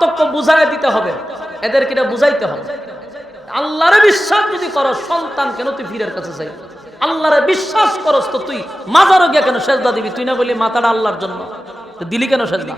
পার্থক্য বুঝাই দিতে হবে। এদেরকে এটা বুঝাইতে হবে। আল্লাহরে বিশ্বাস যদি করো সন্তান কেন তুই ফিরের কাছে যাই। আল্লাহরে বিশ্বাস করস তো তুই মাজারও গিয়া কেন সেজদা দিবি? তুই না বলি মাথাটা আল্লাহর জন্য। দিলি কেন সেজদা?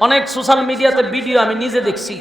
অনেক সোশ্যাল মিডিয়াতে ভিডিও আমি নিজে দেখছি।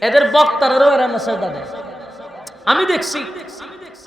এদের বক্তারেরও এরা না সেজদা দেয়। আমি দেখছি।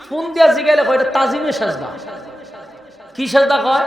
ফোন দিয়া জিগাইলে কয়, এটা তাজিমে সেজদা। কি সেজদা কয়?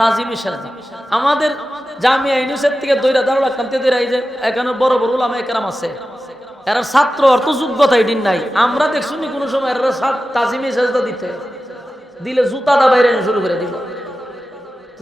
তাজিমি সেজদা আমাদের জামিয়া ইউনিসের থেকে দৈরা দাঁড়ো রাখতাম তে দইরা এই যে এখানে বড় বড় উলামা একরাম আছে। এরা ছাত্র অর্থ যোগ্যতা এদিন নাই। আমরা দেখছি কোনো সময় এরা তাজিমি সেজদা দিতে। দিলে জুতা দা বাইরে শুরু করে দিব।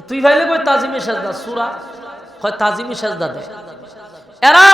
তুই ভাইলে কই তাজিমি সেজদা? সুরা? হয় তাজিমি সেজদা দে। এরা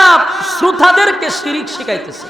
শ্রোতাদেরকে শিরিক শিখাইতেছে।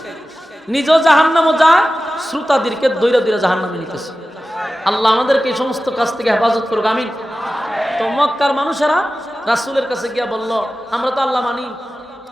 নিজ জাহান্নামও যা, শ্রোতাদেরকে দৈরা দৈরা জাহান্নামে নিতেছে। আল্লাহ আমাদেরকে এই সমস্ত কাজ থেকে হেফাজত করুক, আমিন। তো মক্কার মানুষেরা রাসূলের কাছে গিয়া বলল, আমরা তো আল্লাহ মানি,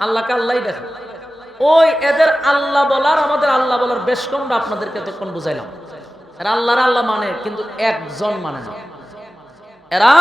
আল্লাহকে আল্লাহই দেখে। ওই এদের আল্লাহ বলার, আমাদের আল্লাহ বলার বেশ কমটা আপনাদেরকে তখন বুঝাইলাম। আল্লাহর আল্লাহ মানে কিন্তু একজন মানে না। এরা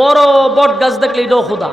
বড় বট গাছ দেখলে এটাও খুদা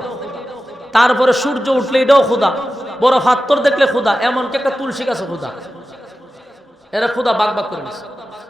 তারপরে সূর্য উঠলে এটাও খুদা বড় ফাত্তর দেখলে খুদা এমনকি একটা তুলসী গাছও খুদা এরা খুদা বাগ বাগ করে নিছে।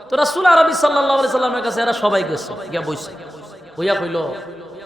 তো রাসূল আরবি আলাইহি সাল্লামের কাছে এরা সবাই গেছে, গিয়া বইছে। বইয়া কইল,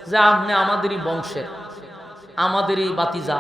যে আপনি আমাদেরই বংশের, আমাদেরই বাতিজা,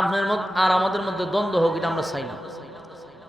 আপনার মধ্যে আর আমাদের মধ্যে দ্বন্দ্ব হোক, এটা আমরা চাই না।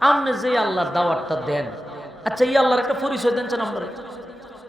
আপনি যে আল্লাহর দাওয়াতটা দেন আচ্ছা এই আল্লাহর একটা পরিচয় দেন আমরা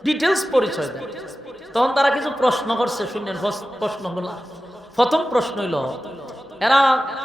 ডিটেলস পরিচয় দেন। তখন তারা কিছু প্রশ্ন করছে, শুনলেন প্রশ্নগুলো প্রথম প্রশ্ন হইল, এরা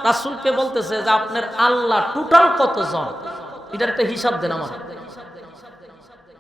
রাসুলকে বলতেছে যে আপনার আল্লাহ টোটাল কতজন? এটার একটা হিসাব দেন আমার।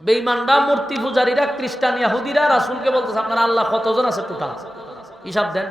বেইমানরা মূর্তি পূজারীরা, খ্রিস্টান ইয়াহুদিরা, রাসুলকে বলতেছে, আপনার আল্লাহ কতজন আছে টোটাল? হিসাব দেন।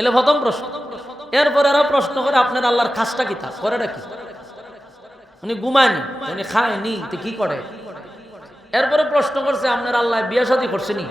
এলে প্রথম প্রশ্ন। এরপর এরা প্রশ্ন করে, আপনার আল্লাহর খাসটা কি থাক করেটা কি? উনি ঘুমায়নি। উনি খায়নি, তো কি করে? এরপরে প্রশ্ন করছে, আপনার আল্লাহ বিয়ে শাদী করছেনি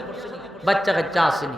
বাচ্চা কাচ্চা আসেনি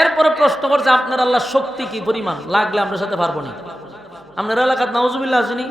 এরপরে প্রশ্ন করছে, আপনার আল্লাহ শক্তি কি পরিমাণ? লাগলে আপনার সাথে পারব না। আপনার এলাকাত নাউজুবিল্লাহ আসেনি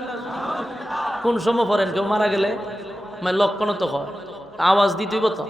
কোন সময় পড়েন? কেউ মারা গেলে? লক্ষণ তো কয় আওয়াজ দিতেইব তো?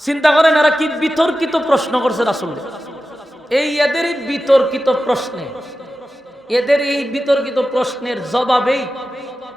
চিন্তা করেন, এরা কি বিতর্কিত প্রশ্ন করছে রাসুল। এই এদের বিতর্কিত প্রশ্নে। এদের এই বিতর্কিত প্রশ্নের জবাবেই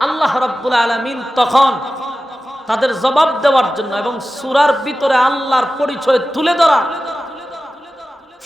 আল্লাহ রাব্বুল আলামিন তখন তাদের জবাব দেওয়ার জন্য এবং সুরার ভিতরে আল্লাহর পরিচয় তুলে ধরা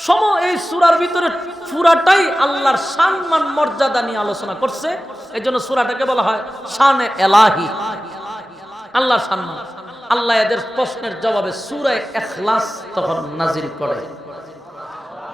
সম এই সুরার ভিতরে পুরাটাই আল্লাহর সম্মান, মর্যাদা নিয়ে আলোচনা করছে। এই জন্য সুরাটাকে বলা হয় শানে এলাহি। আল্লাহর সম্মান। আল্লাহ এদের প্রশ্নের জবাবে সুরায় এখলাস তখন নাজির করে।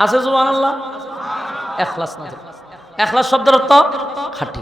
আছে জুবান আল্লাহ এখলাস নাজির এখলাস শব্দের অর্থ খাঁটি।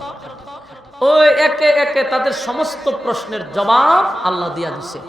ওই একে একে তাদের সমস্ত প্রশ্নের জবাব আল্লাহ দিয়া দিছে।